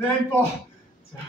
前方じゃ